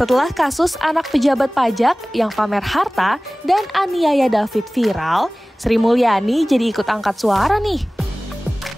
Setelah kasus anak pejabat pajak yang pamer harta dan aniaya David viral, Sri Mulyani jadi ikut angkat suara nih.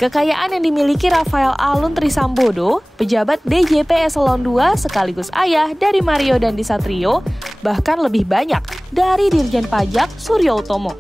Kekayaan yang dimiliki Rafael Alun Trisambodo, pejabat DJP Eselon 2 sekaligus ayah dari Mario dan Disatrio, bahkan lebih banyak dari Dirjen Pajak Suryo Utomo.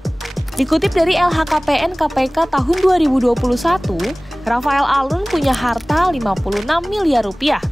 Dikutip dari LHKPN KPK tahun 2021, Rafael Alun punya harta 56 miliar rupiah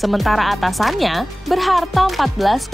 sementara atasannya berharta 14,45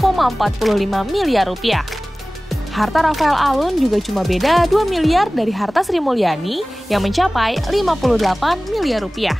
miliar rupiah. Harta Rafael Alun juga cuma beda 2 miliar dari harta Sri Mulyani yang mencapai 58 miliar rupiah.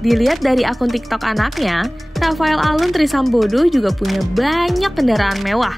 Dilihat dari akun TikTok anaknya, Rafael Alun Trisambodo juga punya banyak kendaraan mewah.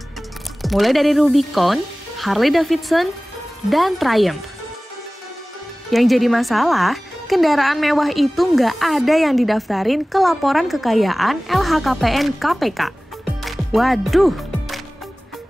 Mulai dari Rubicon, Harley Davidson, dan Triumph. Yang jadi masalah, kendaraan mewah itu nggak ada yang didaftarin ke laporan kekayaan LHKPN KPK. Waduh!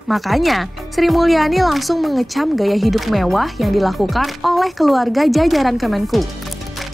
Makanya, Sri Mulyani langsung mengecam gaya hidup mewah yang dilakukan oleh keluarga jajaran Kemenku.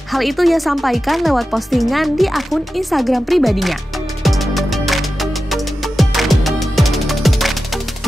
Hal itu ia sampaikan lewat postingan di akun Instagram pribadinya.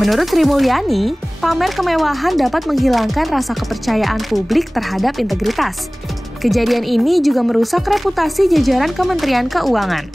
Menurut Sri Mulyani, pamer kemewahan dapat menghilangkan rasa kepercayaan publik terhadap integritas. Kejadian ini juga merusak reputasi jajaran Kementerian Keuangan.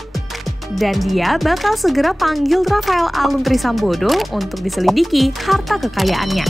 Dan dia bakal segera panggil Rafael Alun Trisambodo untuk diselidiki harta kekayaannya.